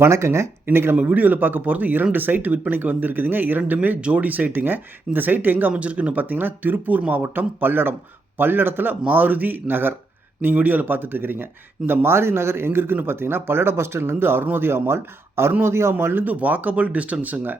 வணக்கங்க. இன்றைக்கி நம்ம வீடியோவில் பார்க்க போகிறது இரண்டு சைட்டு விற்பனைக்கு வந்திருக்குதுங்க. இரண்டுமே ஜோடி சைட்டுங்க இந்த சைட்டு எங்கே அமைஞ்சிருக்குன்னு பார்த்தீங்கன்னா திருப்பூர் மாவட்டம் பல்லடம். பல்லடத்தில் மாருதி நகர். நீங்கள் வீடியோவில் பார்த்துட்டு இருக்கிறீங்க. இந்த மாருதி நகர் எங்கே இருக்குதுன்னு பார்த்தீங்கன்னா பல்லட பஸ் ஸ்டாண்ட்லேருந்து அருணோதயா மால் அருணோதயா மால்லேருந்து வாக்கபிள் டிஸ்டன்ஸுங்க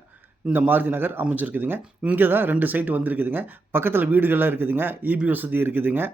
இந்த மாருதி நகர் அமைஞ்சிருக்குதுங்க. இங்கே தான் ரெண்டு சைட்டு வந்திருக்குதுங்க. பக்கத்தில் வீடுகள்லாம் இருக்குதுங்க. இபி வசதி இருக்குதுங்க.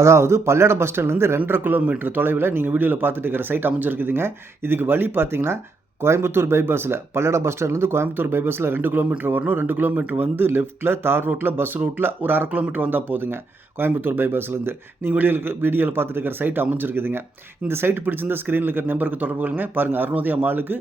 அதாவது பல்லடம் பஸ் ஸ்டாண்ட்லேருந்து ரெண்டரை கிலோமீட்டர் தொலைவில் நீங்கள் வீடியோவில் பார்த்துட்டு இருக்கிற சைட் அமைஞ்சிருக்குதுங்க. இதுக்கு வழி பார்த்தீங்கன்னா கோயம்புத்தூர் பைபாஸில் பல்லடம் பஸ் ஸ்டாண்ட்லேருந்து கோயம்புத்தூர் பைபாஸில் ரெண்டு கிலோமீட்டர் வரணும். ரெண்டு கிலோமீட்டர் வந்து லெஃப்ட்டில் தார் ரோட்டில் பஸ் ரூட்டில் ஒரு அரை கிலோமீட்டர் வந்தால் போதுங்க கோயம்புத்தூர் பைபாஸ்லேருந்து நீங்கள் வீடியோவில் வீடியோவில் பார்த்துட்டு இருக்கிற சைட் அமைஞ்சிருக்குதுங்க. இந்த சைட் பிடிச்சிருந்த ஸ்க்ரீனில் இருக்கிற நம்பருக்கு தொடர்பு கொள்ளுங்க. பாருங்கள் அருணோதயா மாலுக்கு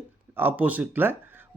ஆப்போசிட்டில்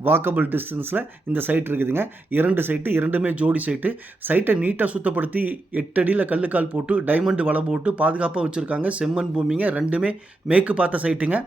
வாக்கபிள் டிஸ்டன்ஸில் இந்த சைட் இருக்குதுங்க. இரண்டு சைட்டு இரண்டுமே ஜோடி சைட்டு சைட்டை நீட்டாக சுத்தப்படுத்தி எட்டடியில் கல்லுக்கால் போட்டு டைமண்ட் வலை போட்டு பாதுகாப்பாக வச்சுருக்காங்க. செம்மண் பூமிங்க. ரெண்டுமே மேற்கு பார்த்த சைட்டுங்க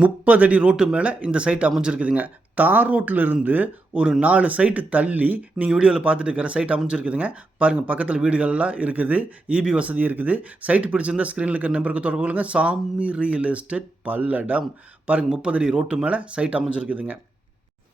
முப்பது அடி ரோட்டு மேலே இந்த சைட் அமைஞ்சிருக்குதுங்க. தார் ரோட்டில் இருந்து ஒரு நாலு சைட்டு தள்ளி நீங்கள் வீடியோவில் பார்த்துட்டு இருக்கிற சைட் அமைஞ்சிருக்குதுங்க. பாருங்கள் பக்கத்தில் வீடுகள்லாம் இருக்குது. இபி வசதி இருக்குது. சைட்டு பிடிச்சிருந்தா ஸ்க்ரீனில் இருக்கிற நம்பருக்கு தொடர்பு கொள்ளுங்கள் சாமி ரியல் எஸ்டேட் பல்லடம். பாருங்கள் முப்பது அடி ரோட்டு மேலே சைட் அமைஞ்சிருக்குதுங்க.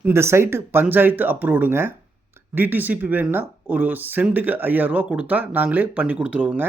இந்த சைட்டு பஞ்சாயத்து அப்ரூவ்டுங்க. டிடிசிபி வேணும்னா ஒரு செண்டுக்கு ஐயாயிரரூவா கொடுத்தா நாங்களே பண்ணி கொடுத்துருவோங்க.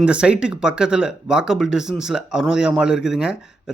இந்த சைட்டுக்கு பக்கத்தில் வாக்கபிள் டிஸ்டன்ஸில் அருணோதயா மால் இருக்குதுங்க.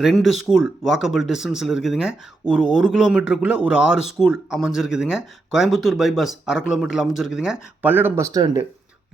ரெண்டு ஸ்கூல் வாக்கபிள் டிஸ்டன்ஸில் இருக்குதுங்க. ஒரு ஒரு கிலோமீட்டருக்குள்ளே ஒரு ஆறு ஸ்கூல் அமைஞ்சிருக்குதுங்க. கோயம்புத்தூர் பைபாஸ் அரை கிலோமீட்டரில் அமைஞ்சிருக்குதுங்க. பல்லடம் பஸ் ஸ்டாண்டு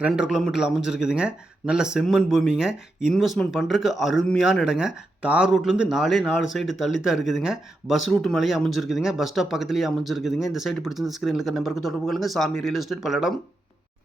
ரெண்டரை கிலோமீட்டரில் அமைஞ்சிருக்குதுங்க. நல்ல செம்மண் பூமிங்க. இன்வெஸ்ட்மெண்ட் பண்ணுறதுக்கு அருமையான இடங்க. தார் ரோட்லேருந்து நாலே நாலு சைடு தள்ளி தான் இருக்குதுங்க. பஸ் ரூட் மேலேயே அமைஞ்சிருக்குதுங்க. பஸ் ஸ்டாப் பக்கத்துலேயே அமைஞ்சிருக்குதுங்க. இந்த சைடு பிடிச்சிருந்த ஸ்க்ரீனில் இருக்கிற நம்பருக்கு தொடர்பு கொள்ளுங்க. சாமி ரியல் எஸ்டேட் பல்லடம்.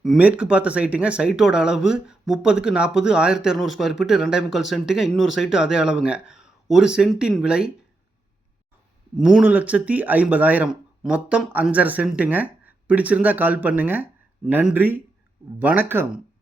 மேற்கு பார்த்த சைட்டுங்க சைட்டோட அளவு முப்பதுக்கு நாற்பது ஆயிரத்தி இரநூறு ஸ்கொயர் ஃபீட்டு ரெண்டே முக்கால் சென்ட்டுங்க இன்னொரு சைட்டு அதே அளவுங்க. ஒரு சென்ட்டின் விலை மூணு லட்சத்தி ஐம்பதாயிரம். மொத்தம் அஞ்சரை சென்ட்டுங்க பிடிச்சிருந்தா கால் பண்ணுங்க. நன்றி. வணக்கம்.